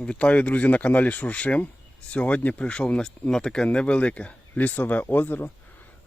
Вітаю, друзі, на каналі Шуршим. Сьогодні прийшов на, на таке невелике лісове озеро.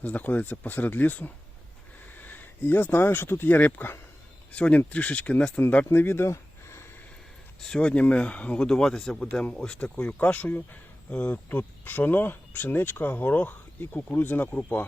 Знаходиться посеред лісу. І я знаю, що тут є рибка. Сьогодні трішечки нестандартне відео. Сьогодні ми годуватися будемо ось такою кашею. Е, Тут пшоно, пшеничка, горох і кукурудзяна крупа.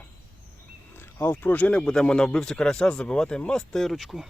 А в пружини будемо на вбивці карася забивати мастирочку.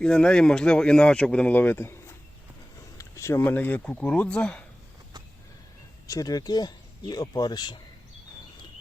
І на неї, можливо, і на гачок будемо ловити. Ще в мене є кукурудза, черв'яки і опариші.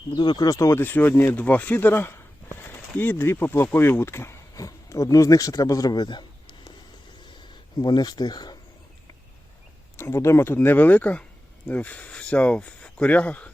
Буду використовувати сьогодні два фідера і дві поплавкові вудки. Одну з них ще треба зробити, бо не встиг. Водойма тут невелика, вся в корягах.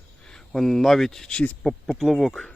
Вон навіть чийсь поплавок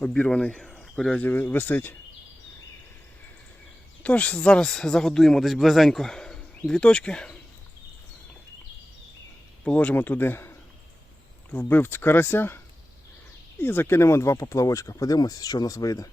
обірваний в корязі висить. Тож зараз загодуємо десь близенько дві точки. Положимо туди вбивць карася і закинемо два поплавочка. Подивимося, що в нас вийде.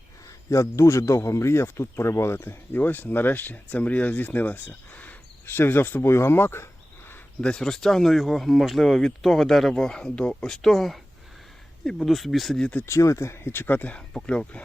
Я дуже довго мріяв тут порибалити. І ось нарешті ця мрія здійснилася. Ще взяв з собою гамак, десь розтягну його, можливо, від того дерева до ось того. І буду собі сидіти, чилити і чекати покльовки.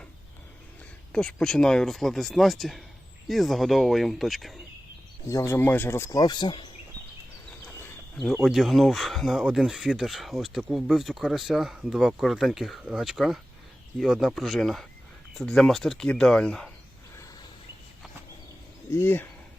Тож починаю розкладати снасті і загодовуємо точки. Я вже майже розклався. Одягнув на один фідер ось таку вбивцю карася, два коротеньких гачка і одна пружина. Це для мастерки ідеально. І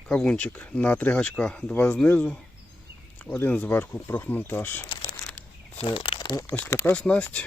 кавунчик на три гачка. Два знизу, один зверху профмонтаж. Це ось така снасть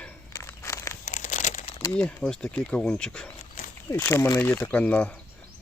і ось такий кавунчик. І ще в мене є така на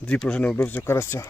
дві пружини вбивцю карася.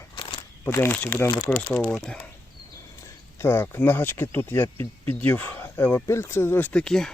Подивимося, чи будемо використовувати. Так, на гачки тут я під, піддів евапільці ось такі.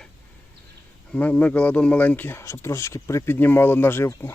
Ме- Мегалодон маленький, щоб трошечки припіднімало наживку.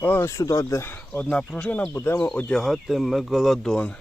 А сюди, де одна пружина, будемо одягати мегалодон.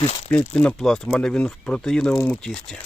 Під, під пінопласт. У мене він в протеїновому тісті.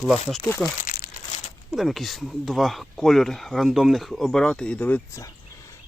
Класна штука. Будемо якісь два кольори рандомних обирати і дивитися,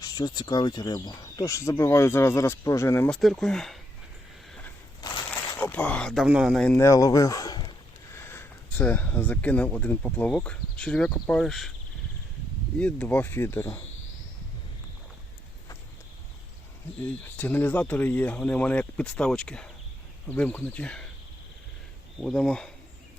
що цікавить рибу. Тож забиваю зараз зараз пружини мастиркою. Опа, давно на неї не ловив. Це закинув один поплавок, черв'як опариш і два фідера. І Сигналізатори є, вони в мене як підставочки вимкнуті. Будемо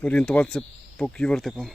орієнтуватися по ківертикам.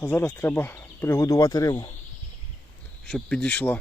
А зараз треба пригодувати рибу, щоб підійшла.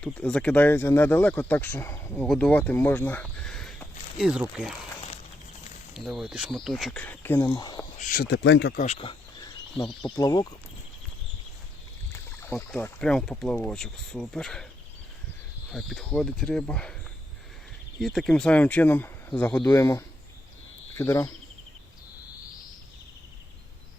Тут закидається недалеко, так що годувати можна і з руки. Давайте шматочок кинемо. Ще тепленька кашка на поплавок. Отак, прямо в поплавочок. Супер. Хай підходить риба. І таким самим чином загодуємо фідера.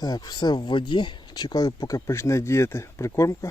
Так, все в воді. Чекаю, поки почне діяти прикормка.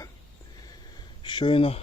Щойно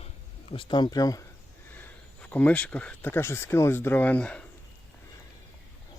ось там прям в комишиках таке щось скинулось здоровенне.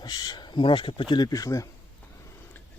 Аж мурашки по тілі пішли.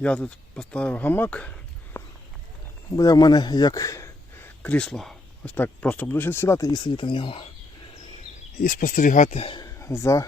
Я тут поставив гамак. Буде в мене як крісло. Ось так просто буду сідати і сидіти в нього. І спостерігати за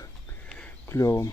кльовом.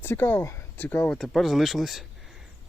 Цікаво, цікаво. Тепер залишилось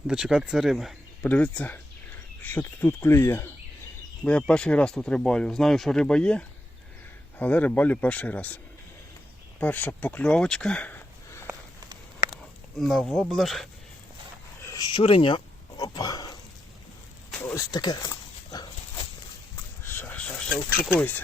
дочекатися риби. Подивитися, що тут- клює. Бо я перший раз тут рибалю. Знаю, що риба є, але рибалю перший раз. Перша покльовочка на воблер. Щуреня. Опа. Ось таке. Ще, ще, ще, успокойся.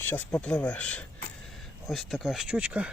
Зараз попливеш. Ось така щучка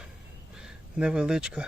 невеличка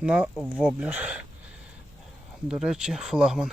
на воблер. До речі, флагман.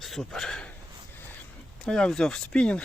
Супер. А я взяв спінінг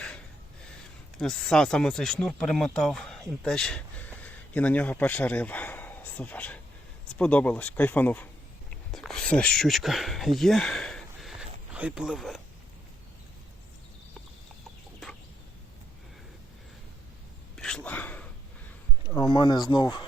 Са- Саме цей шнур перемотав інтеч і на нього перша риба. Супер. Сподобалось, кайфанув. Так, все, щучка є. Хай пливе. Пішла. А у мене знов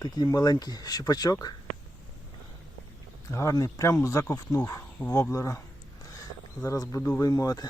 такий маленький щупачок. Гарний, прямо заковтнув воблера. Зараз буду виймати.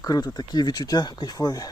Круто, такі відчуття кайфові.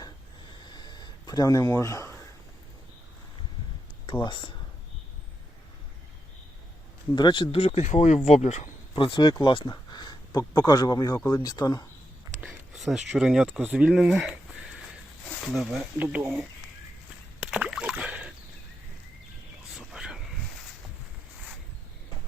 Прям не можу. Клас. До речі, дуже кайфовий воблер. Працює класно. Покажу вам його, коли дістану. Все щуренятко звільнене. Пливе додому. Оп. Супер.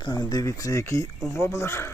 Так, дивіться, який воблер.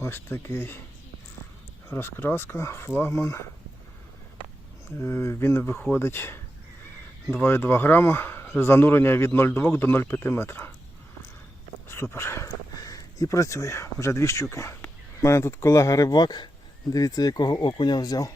Ось такий розкраска, флагман. Е, Він виходить 2,2 грама, занурення від 0,2 до 0,5 метра. Супер. І працює. Вже дві щуки. У мене тут колега рибак. Дивіться, якого окуня взяв.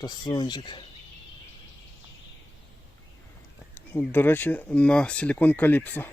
Красунчик. До речі, на силікон каліпсо.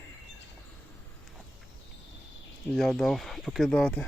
Я дав покидати.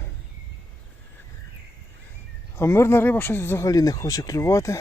А мирна риба щось взагалі не хоче клювати.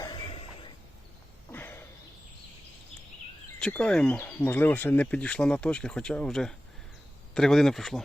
Чекаємо. Можливо, ще не підійшла на точки, хоча вже 3 години пройшло.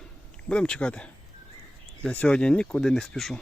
Будемо чекати. Я сьогодні нікуди не спішу.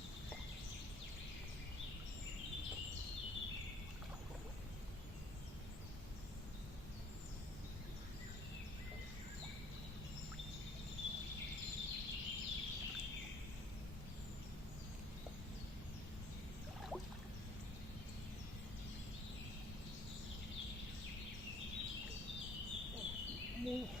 Move.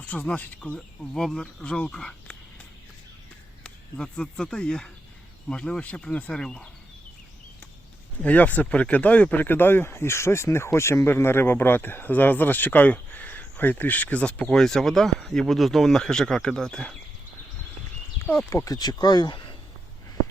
От що значить, коли воблер жалко. За це, це те є. Можливо, ще принесе рибу. Я все перекидаю, перекидаю і щось не хоче мирна риба брати. Зараз, зараз чекаю, хай трішки заспокоїться вода і буду знову на хижака кидати. А поки чекаю,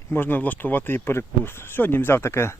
можна влаштувати і перекус. Сьогодні взяв таке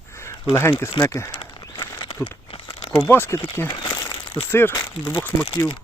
легеньке снеки. Тут ковбаски такі, сир двох смаків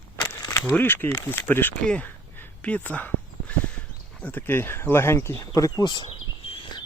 горішки, якісь пиріжки, піца. Такий легенький перекус.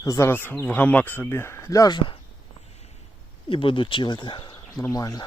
Зараз в гамак собі ляжу і буду чилити нормально.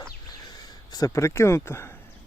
Все перекинуто.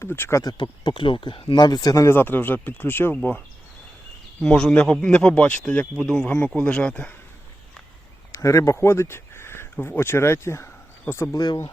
Буду чекати покльовки. Навіть сигналізатори вже підключив, бо можу не побачити, як буду в гамаку лежати. Риба ходить в очереті особливо.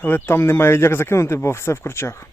Але там немає як закинути, бо все в корчах.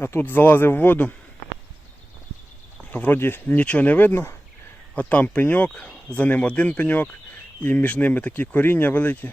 А тут залазив в воду. Вроді нічого не видно, а там пеньок, за ним один пеньок і між ними такі коріння великі.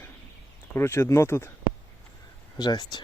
Коротше, дно тут жесть.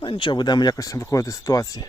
А нічого, будемо якось виходити з ситуації.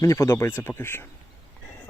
Мені подобається поки що.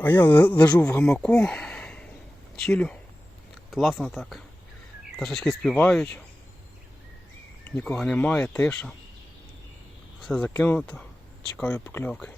А я лежу в гамаку, чилю. Класно так. Пташечки співають. Нікого немає, тиша. Все закинуто. Чекаю покльовки.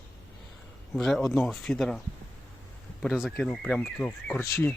Вже одного фідера перезакинув прямо туди в корчі,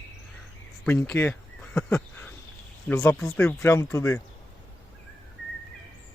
в пеньки. Запустив прямо туди.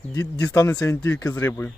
Дістанеться він тільки з рибою.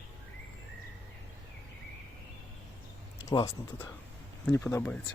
Класно тут. Мені подобається.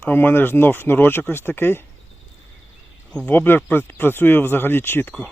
А в мене ж знов шнурочок ось такий. Воблер пра- працює взагалі чітко.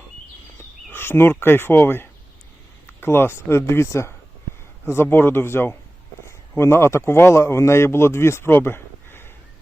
Шнур кайфовий. Клас. Е, Дивіться, за бороду взяв. Вона атакувала, в неї було дві спроби.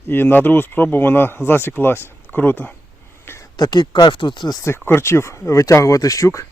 І на другу спробу вона засіклась. Круто. Такий кайф тут з цих корчів витягувати щук.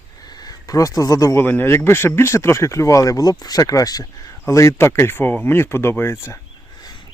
Просто задоволення. Якби ще більше трошки клювали, було б ще краще. Але і так кайфово, мені подобається.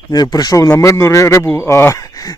Я прийшов на мирну рибу, а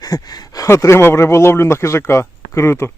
отримав риболовлю на хижака. Круто.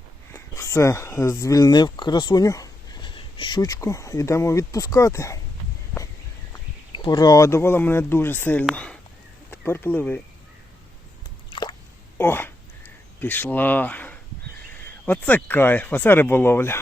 Все, звільнив красуню, щучку, йдемо відпускати. Порадувала мене дуже сильно. Тепер пливи. О! Пішла. Оце кайф, оце риболовля.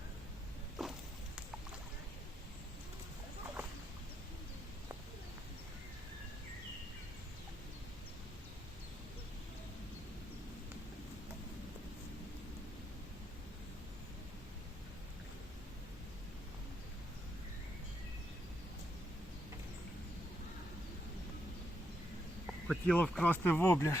Хотіла вкрасти воблер.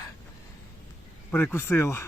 Перекусила.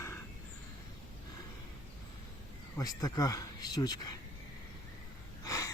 Ось така щучка.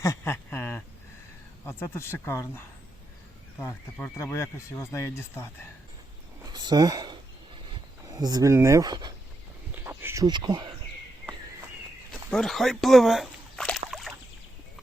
А це тут шикарно. Так, тепер треба якось його з неї дістати. Все. Звільнив щучку. Тепер хай пливе.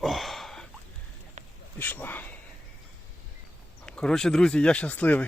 О, пішла. Коротше, друзі, я щасливий,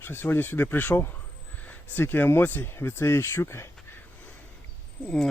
що сьогодні сюди прийшов. Стільки емоцій від цієї щуки.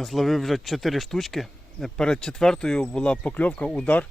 Зловив вже 4 штучки. Перед четвертою була покльовка, удар.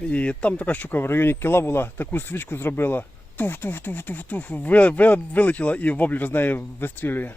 І там така щука в районі кіла була, таку свічку зробила. Туф-туф-туф-туф-туф. Ви- ви- Вилетіла і воблер з нею вистрілює.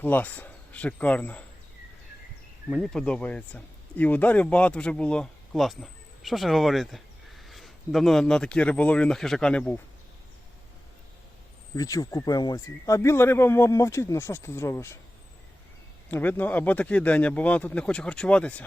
Клас, шикарно. Мені подобається. І ударів багато вже було. Класно. Що ще говорити? Давно на, на такій риболовлі на хижака не був. Відчув купу емоцій. А біла риба мов- мовчить, ну що ж ти зробиш? Видно, або такий день, або вона тут не хоче харчуватися.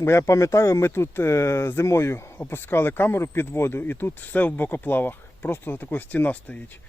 Бо я пам'ятаю, ми тут е, зимою опускали камеру під воду і тут все в бокоплавах. Просто така стіна стоїть.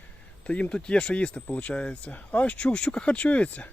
То їм тут є що їсти, виходить. А щука харчується.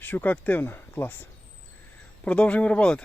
Щука активна. Клас. Продовжуємо рибалити.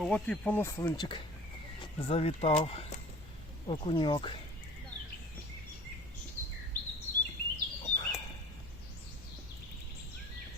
А от і полосунчик завітав. Окуньок.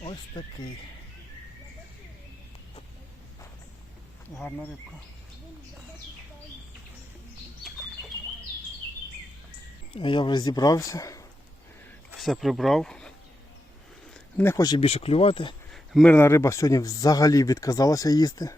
Ось такий. Гарна рибка. Я вже зібрався, все прибрав. Не хоче більше клювати. Мирна риба сьогодні взагалі відказалася їсти.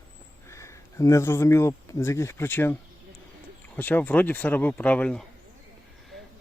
Не зрозуміло з яких причин. Хоча вроді все робив правильно.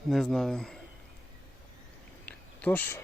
Не знаю. Тож,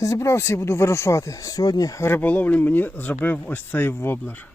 зібрався і буду вирушати. Сьогодні риболовлю мені зробив ось цей воблер.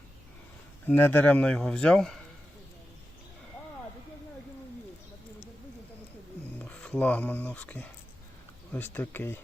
Не даремно його взяв. Флагмановський. Ось такий.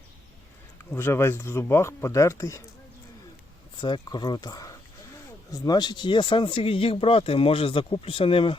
Вже весь в зубах, подертий. Це круто. Значить, є сенс їх- брати. Може закуплюся ними.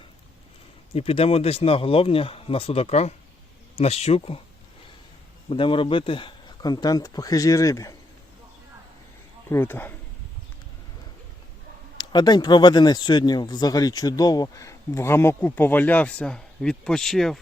І підемо десь на головня, на судака, на щуку. Будемо робити контент по хижій рибі. Круто. А день проведений сьогодні взагалі чудово. В гамаку повалявся, відпочив,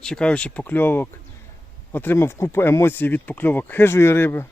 чекаючи покльовок. Отримав купу емоцій від покльовок хижої риби.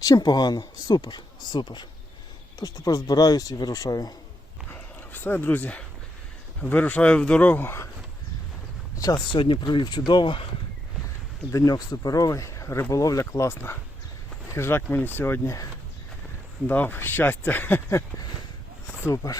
Чим погано? Супер, супер. Тож тепер збираюсь і вирушаю. Все, друзі. Вирушаю в дорогу. Час сьогодні провів чудово. Деньок суперовий, риболовля класна. Хижак мені сьогодні дав щастя. Супер.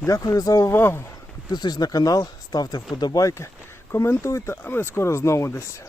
Дякую за увагу. Підписуйтесь на канал, ставте вподобайки, коментуйте, а ми скоро знову десь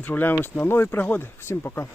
відправляємось на нові пригоди. Всім пока.